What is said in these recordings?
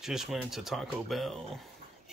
Just went to Taco Bell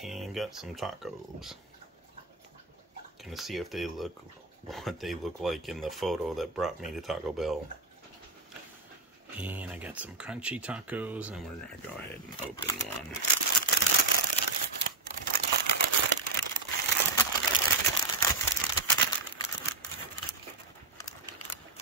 and got some tacos. Gonna see if they look what they look like in the photo that brought me to Taco Bell. And I got some crunchy tacos, and we're gonna go ahead and open one.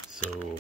So,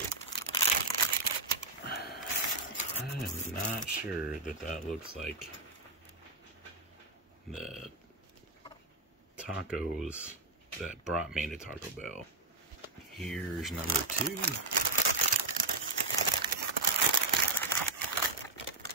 I am not sure that that looks like the tacos that brought me to Taco Bell. Here's number two.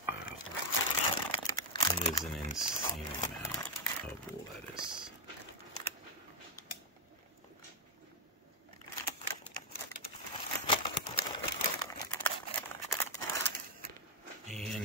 Wow. That is an insane amount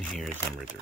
And here's number three.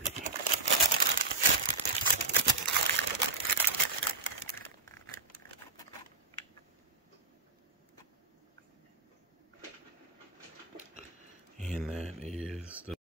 And that is the